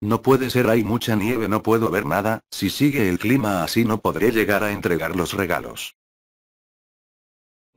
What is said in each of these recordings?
No puede ser, hay mucha nieve, no puedo ver nada, si sigue el clima así no podré llegar a entregar los regalos.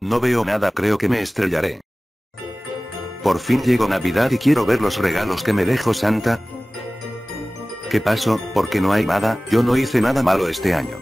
No veo nada, creo que me estrellaré. Por fin llegó Navidad y quiero ver los regalos que me dejó Santa. ¿Qué pasó? Porque no hay nada, yo no hice nada malo este año.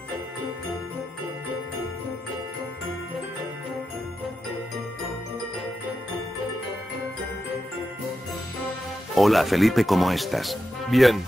Hola Felipe, ¿cómo estás? Bien.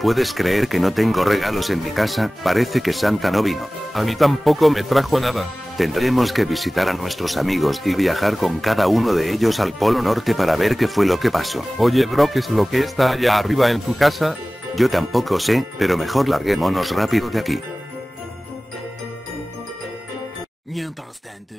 ¿Puedes creer que no tengo regalos en mi casa? Parece que Santa no vino. A mí tampoco me trajo nada. Tendremos que visitar a nuestros amigos y viajar con cada uno de ellos al Polo Norte para ver qué fue lo que pasó. Oye bro, ¿qué es lo que está allá arriba en tu casa? Yo tampoco sé, pero mejor larguémonos rápido de aquí. Mientras tanto.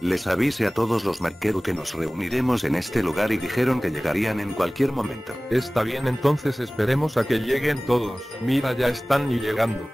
Les avise a todos los Marqueru que nos reuniremos en este lugar y dijeron que llegarían en cualquier momento. Está bien, entonces esperemos a que lleguen todos. Mira, ya están y llegando.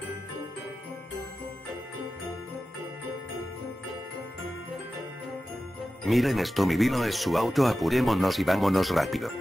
Miren esto, mi vino es su auto, apurémonos y vámonos rápido.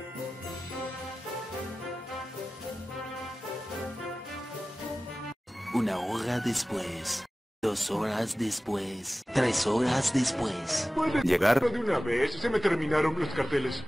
Una hora después. Dos horas después. Tres horas después. Llegar, de una vez, se me terminaron los carteles.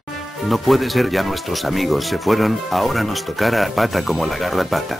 no puede ser ya nuestros amigos se fueron, ahora nos tocará a pata como la garrapata.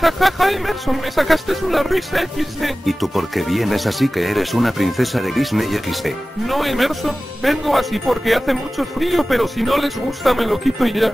Jajaja, Emerson, me sacaste una risa XD. ¿Y tú por qué vienes así que eres una princesa de Disney XD? No, Emerson, vengo así porque hace mucho frío, pero si no les gusta me lo quito y ya.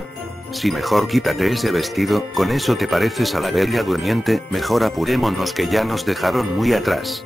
Si mejor quítate ese vestido, con eso te pareces a la bella durmiente, mejor apurémonos que ya nos dejaron muy atrás.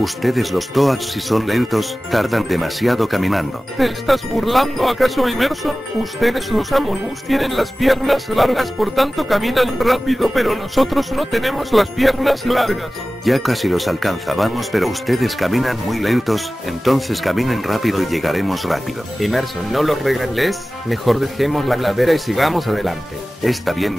Ustedes los Toads si son lentos, tardan demasiado caminando. ¿Te estás burlando acaso, Emerson? Ustedes los Amonus tienen las piernas largas, por tanto caminan rápido, pero nosotros no tenemos las piernas largas. Ya casi los alcanzábamos pero ustedes caminan muy lentos, entonces caminen rápido y llegaremos rápido. Emerson, no los regales, mejor dejemos la ladera y sigamos adelante. Está bien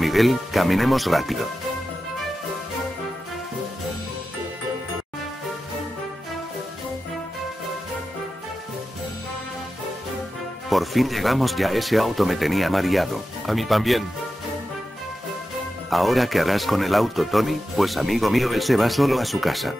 Miguel, caminemos rápido. Por fin llegamos ya ese auto me tenía mareado. A mí también. Ahora qué harás con el auto Tony, pues amigo mío él se va solo a su casa.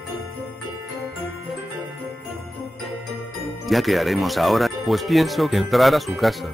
¿Ya qué haremos ahora? Pues pienso que entrar a su casa.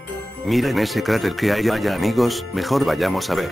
Miren ese cráter que hay allá amigos, mejor vayamos a ver.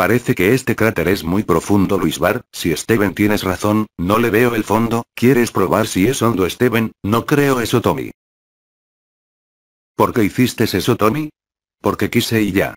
Parece que este cráter es muy profundo Luis Bar, si Steven tienes razón, no le veo el fondo, ¿quieres probar si es hondo Steven? No creo eso Tommy. ¿Por qué hiciste eso Tommy? Porque quise y ya.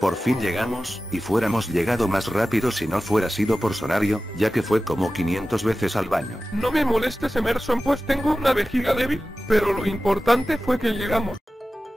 Por fin llegamos, y fuéramos llegado más rápido si no fuera sido por Sonario, ya que fue como 500 veces al baño. No me molestes, Emerson, pues tengo una vejiga débil, pero lo importante fue que llegamos.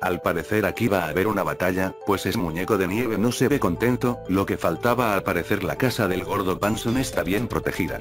Al parecer aquí va a haber una batalla, pues es muñeco de nieve no se ve contento, lo que faltaba al parecer la casa del gordo Panson está bien protegida.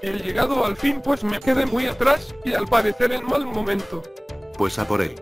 He llegado al fin, pues me quedé muy atrás, y al parecer en mal momento. Pues a por él.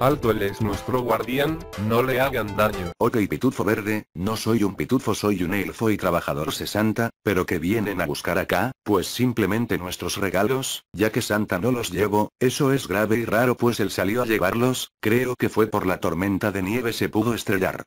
Alto, él es nuestro guardián, no le hagan daño. Ok pitufo verde, no soy un pitufo soy un elfo y trabajador 60, pero que vienen a buscar acá, pues simplemente nuestros regalos, ya que Santa no los llevo, eso es grave y raro pues él salió a llevarlos, creo que fue por la tormenta de nieve se pudo estrellar.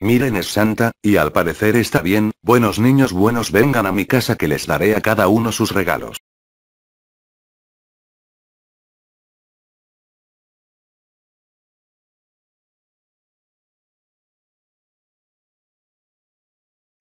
Miren es Santa, y al parecer está bien, buenos niños buenos vengan a mi casa que les daré a cada uno sus regalos.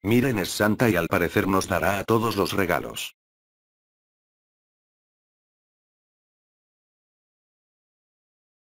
Miren es Santa y al parecer nos dará a todos los regalos.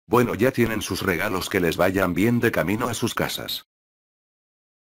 Bueno ya tienen sus regalos que les vayan bien de camino a sus casas.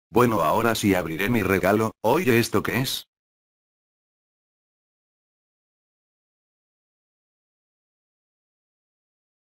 Bueno ahora sí abriré mi regalo, oye esto qué es,